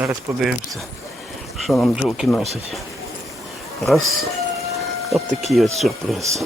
Зараз подивимося, що нам бджолки носять. Раз. От такий от сюрприз.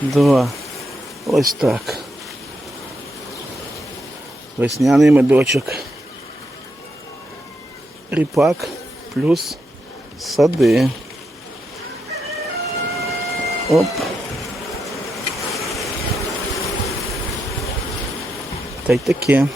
Два. Ось так. Весняний медочок. Ріпак плюс сади. Оп. Та й таке.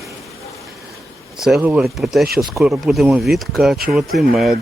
Це говорить про те, що скоро будемо відкачувати мед.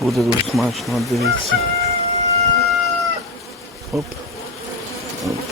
Буде дуже смачно, дивіться. Оп. Оп.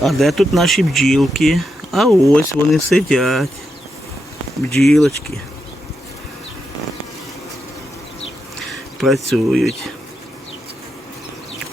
А де тут наші бджілки? А ось вони сидять. Бджілочки. Працюють.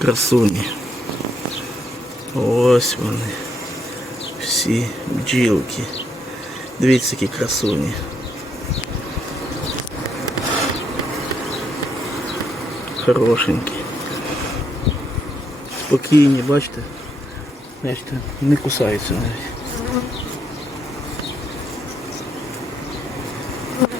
Красуні. Ось вони. Всі бджілки. Дивіться, які красуні. Хорошенькі. Спокійні, бачите? Бачите, не кусаються навіть.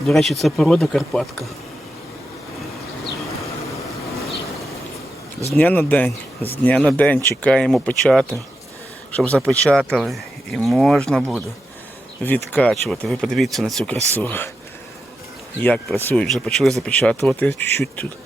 До речі, це порода Карпатка. З дня на день, з дня на день чекаємо почати, щоб запечатали і можна буде відкачувати. Ви подивіться на цю красу. Як працюють, вже почали запечатувати чуть-чуть тут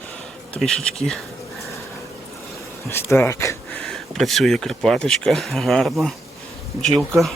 трішечки. Ось так. Працює Карпаточка, гарно. Бджілка.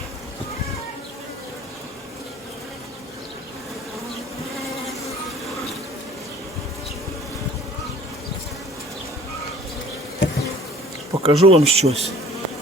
Покажу вам щось,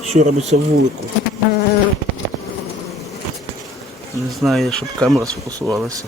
що робиться вулику. Не знаю, щоб камера сфокусувалася.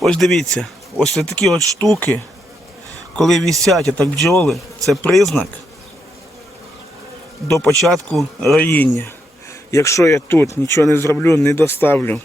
Ось дивіться, ось такі от штуки, коли вісять так бджоли, це признак до початку роїння. Якщо я тут нічого не зроблю, не доставлю.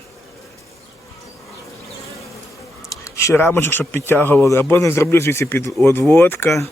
Ще рамочок, щоб підтягували, або не зроблю звідси під одводка.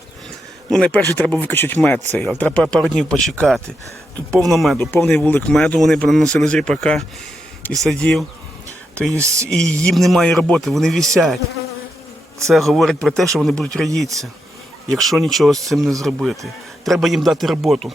Ну, найперше треба викачати мед цей, але треба пару днів почекати. Тут повно меду, повний вулик меду, вони приносили з ріпака і садів. Тобто, і їм немає роботи, вони вісять. Це говорить про те, що вони будуть роїтися, якщо нічого з цим не зробити. Треба їм дати роботу.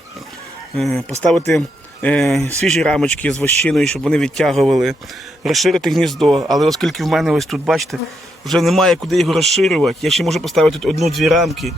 Е, Поставити е, свіжі рамочки з вощиною, щоб вони відтягували, розширити гніздо. Але оскільки в мене ось тут, бачите, вже немає куди його розширювати, я ще можу поставити тут одну-дві рамки.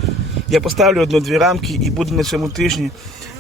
Я поставлю одну-дві рамки і буду на цьому тижні,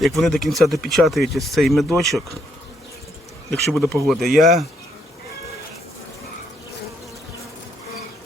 як вони до кінця допечатають ось цей медочок, якщо буде погода, я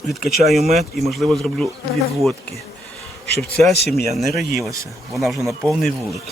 відкачаю мед і, можливо, зроблю відводки, щоб ця сім'я не роїлася. Вона вже на повний вулик.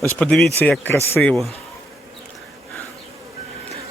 Ось подивіться, як красиво.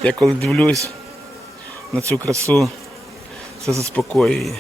Я коли дивлюсь на цю красу, це заспокоює.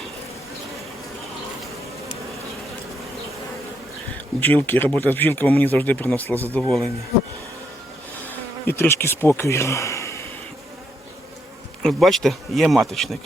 Бджілки, робота з бджілками мені завжди приносила задоволення. І трішки спокою. От бачите, є маточник.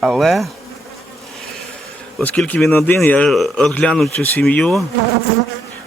Але оскільки він один, я оглянув цю сім'ю,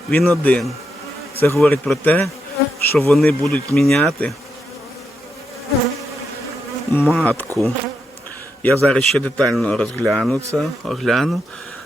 він один. Це говорить про те, що вони будуть міняти матку. Я зараз ще детально розгляну це, огляну,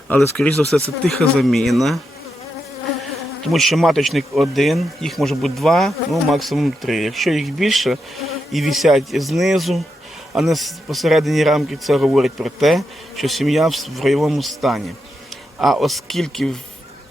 але скоріш за все це тиха заміна. Тому що маточник один, їх може бути два, ну максимум три. Якщо їх більше і вісять знизу, а не посередині рамки, це говорить про те, що сім'я в ройовому стані. А оскільки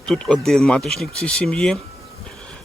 тут один маточник в цій сім'ї,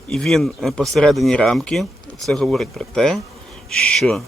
і він е, посередині рамки, це говорить про те, що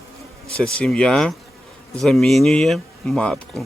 ця сім'я замінює матку.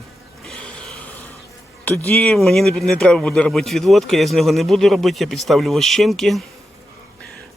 Тоді мені не, не треба буде робити відводка, я з нього не буду робити, я підставлю вощинки,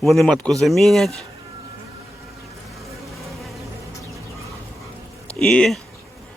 вони матку замінять. І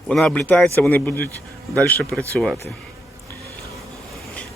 вона облітається, вони будуть далі працювати.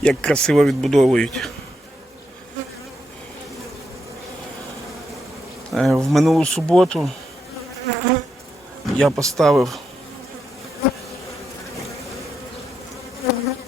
Як красиво відбудовують. Е, В минулу суботу я поставив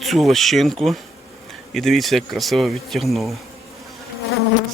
цю лощинку і дивіться, як красиво відтягнули.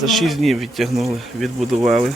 За 6 днів відтягнули, відбудували.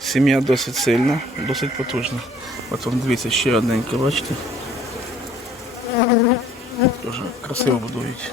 Сім'я досить сильна, досить потужна. От вам дивіться, ще одненьке, бачите? Дуже красиво будують.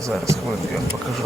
Зараз хвилинку я вам покажу.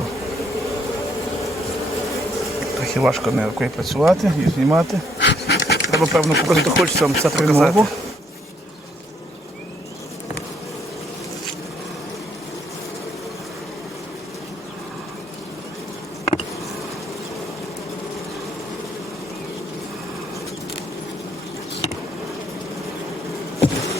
Трохи важко не рукою працювати і знімати. Треба певно показати, хочеться вам це показати.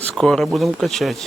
Скоро будемо качати.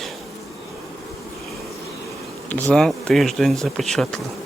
За тиждень запечатали.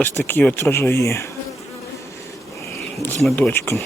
Ось такі от рожаї з медочком.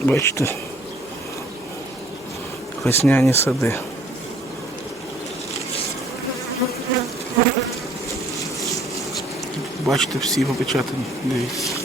Бачите? Весняні сади. Бачите, всі випечатані, дивіться.